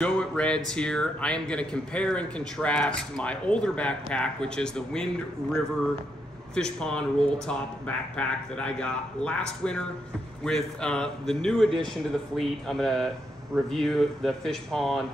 Joe at Reds here. I am going to compare and contrast my older backpack, which is the Wind River Fishpond Roll Top backpack that I got last winter, with uh, the new addition to the fleet. I'm going to review the Fishpond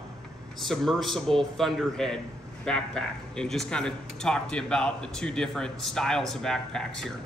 Submersible Thunderhead backpack and just kind of talk to you about the two different styles of backpacks here.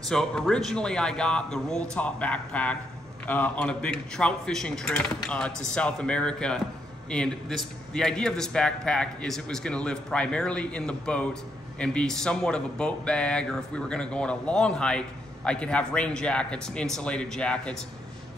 So originally I got the roll top backpack uh, on a big trout fishing trip uh, to South America. And this, the idea of this backpack is it was gonna live primarily in the boat and be somewhat of a boat bag, or if we were gonna go on a long hike, I could have rain jackets and insulated jackets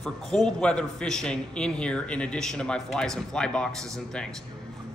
for cold weather fishing in here in addition to my flies and fly boxes and things.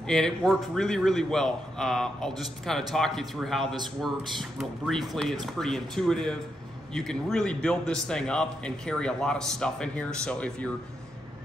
And it worked really, really well. Uh, I'll just kind of talk you through how this works real briefly. It's pretty intuitive. You can really build this thing up and carry a lot of stuff in here. So if you're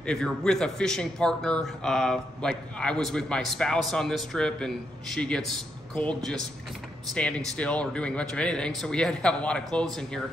if you're with a fishing partner, uh, like I was with my spouse on this trip and she gets cold just standing still or doing much of anything. So we had to have a lot of clothes in here.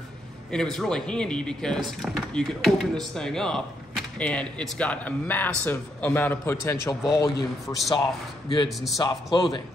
And it was really handy because you could open this thing up and it's got a massive amount of potential volume for soft goods and soft clothing.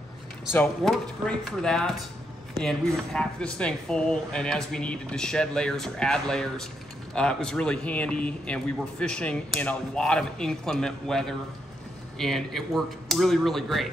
So it worked great for that. And we would pack this thing full and as we needed to shed layers or add layers, uh, it was really handy and we were fishing in a lot of inclement weather and it worked really, really great.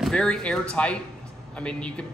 Very airtight. I mean, you could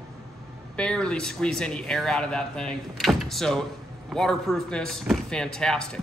barely squeeze any air out of that thing. So waterproofness, fantastic.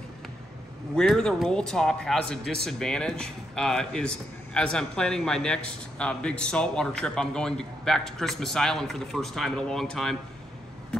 Where the roll top has a disadvantage uh, is as I'm planning my next uh, big saltwater trip, I'm going to, back to Christmas Island for the first time in a long time.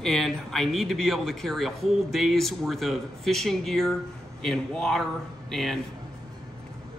And I need to be able to carry a whole day's worth of fishing gear and water and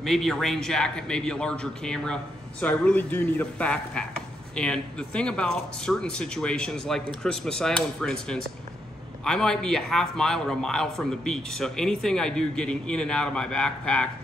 maybe a rain jacket, maybe a larger camera. So I really do need a backpack. And the thing about certain situations, like in Christmas Island, for instance, I might be a half mile or a mile from the beach. So anything I do getting in and out of my backpack,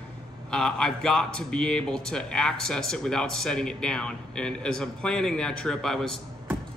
uh, I've got to be able to access it without setting it down. And as I'm planning that trip, I was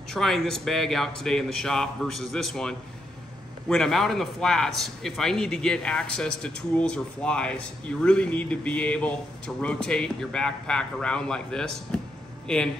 trying this bag out today in the shop versus this one. When I'm out in the flats, if I need to get access to tools or flies, you really need to be able to rotate your backpack around like this. And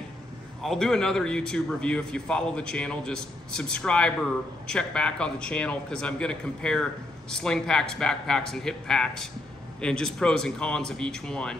I'll do another YouTube review. If you follow the channel, just subscribe or check back on the channel because I'm gonna compare sling packs, backpacks, and hip packs and just pros and cons of each one.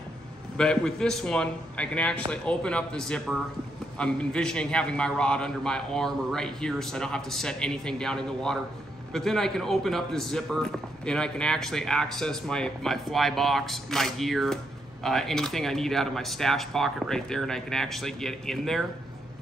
But with this one, I can actually open up the zipper. I'm envisioning having my rod under my arm or right here so I don't have to set anything down in the water. But then I can open up the zipper and I can actually access my, my fly box, my gear, uh, anything I need out of my stash pocket right there and I can actually get in there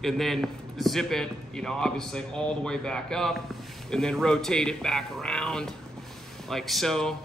and then zip it, you know, obviously all the way back up and then rotate it back around like so.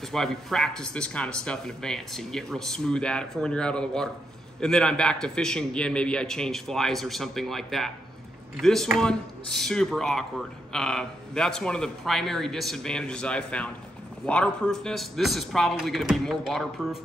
That's why we practice this kind of stuff in advance so you can get real smooth at it for when you're out on the water. And then I'm back to fishing again. Maybe I change flies or something like that. This one, super awkward. Uh, that's one of the primary disadvantages I've found waterproofness. This is probably gonna be more waterproof.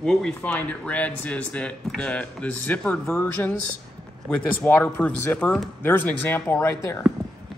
What we find at Reds is that the, the zippered versions with this waterproof zipper, there's an example right there.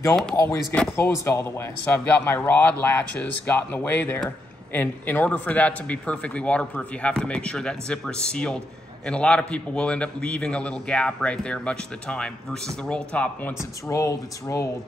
Don't always get closed all the way. So I've got my rod latches got in the way there. And in order for that to be perfectly waterproof, you have to make sure that zipper is sealed. And a lot of people will end up leaving a little gap right there much of the time versus the roll top, once it's rolled, it's rolled.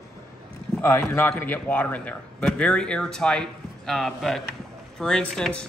Uh, you're not gonna get water in there. But very airtight, uh, but for instance,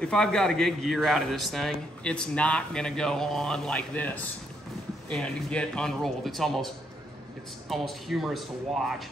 if I've got to get gear out of this thing, it's not going to go on like this and get unrolled. It's almost, it's almost humorous to watch.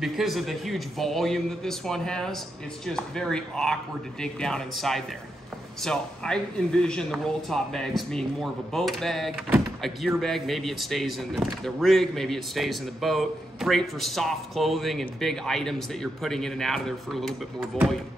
Because of the huge volume that this one has, it's just very awkward to dig down inside there. So I envision the roll top bags being more of a boat bag, a gear bag. Maybe it stays in the, the rig, maybe it stays in the boat. Great for soft clothing and big items that you're putting in and out of there for a little bit more volume.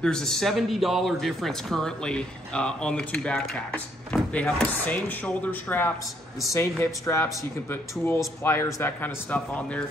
There's a $70 difference currently uh, on the two backpacks. They have the same shoulder straps, the same hip straps. You can put tools, pliers, that kind of stuff on there.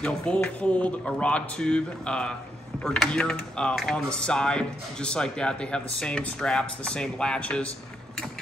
They'll both hold a rod tube uh, or gear uh, on the side, just like that. They have the same straps, the same latches.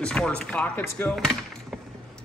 As far as pockets go,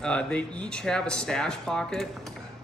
uh, they each have a stash pocket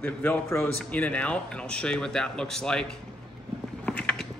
that Velcros in and out, and I'll show you what that looks like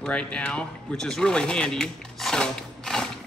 right now, which is really handy. So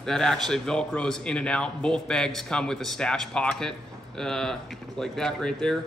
that actually Velcros in and out. Both bags come with a stash pocket, uh, like that right there.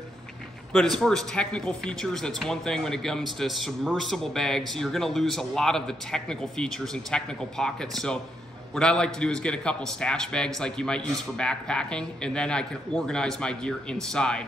But as far as technical features, that's one thing when it comes to submersible bags, you're gonna lose a lot of the technical features and technical pockets. So what I like to do is get a couple stash bags like you might use for backpacking, and then I can organize my gear inside,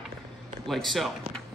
like so.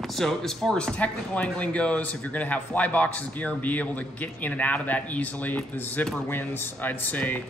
So as far as technical angling goes, if you're gonna have fly boxes gear and be able to get in and out of that easily, the zipper wins, I'd say,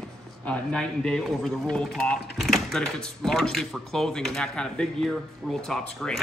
uh, night and day over the roll top. But if it's largely for clothing and that kind of big gear, roll top's great.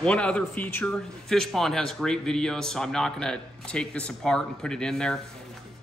One other feature, Fishpond has great videos, so I'm not gonna take this apart and put it in there.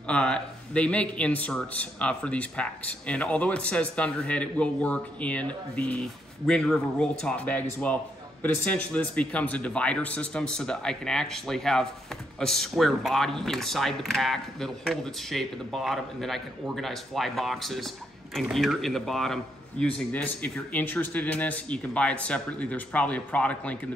Uh, they make inserts uh, for these packs. And although it says Thunderhead, it will work in the Wind River roll top bag as well. But essentially this becomes a divider system so that I can actually have a square body inside the pack that'll hold its shape at the bottom and then I can organize fly boxes and gear in the bottom using this. If you're interested in this, you can buy it separately. There's probably a product link in the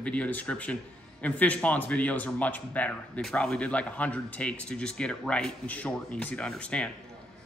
video description. And Fishpond's videos are much better. They probably did like 100 takes to just get it right and short and easy to understand.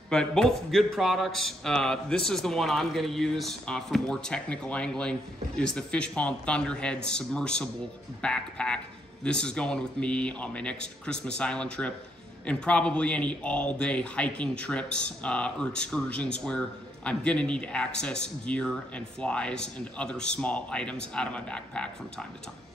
But both good products. Uh, this is the one I'm gonna use uh, for more technical angling is the Fishpond Thunderhead Submersible Backpack. This is going with me on my next Christmas Island trip and probably any all day hiking trips uh, or excursions where I'm gonna need to access gear and flies and other small items out of my backpack from time to time.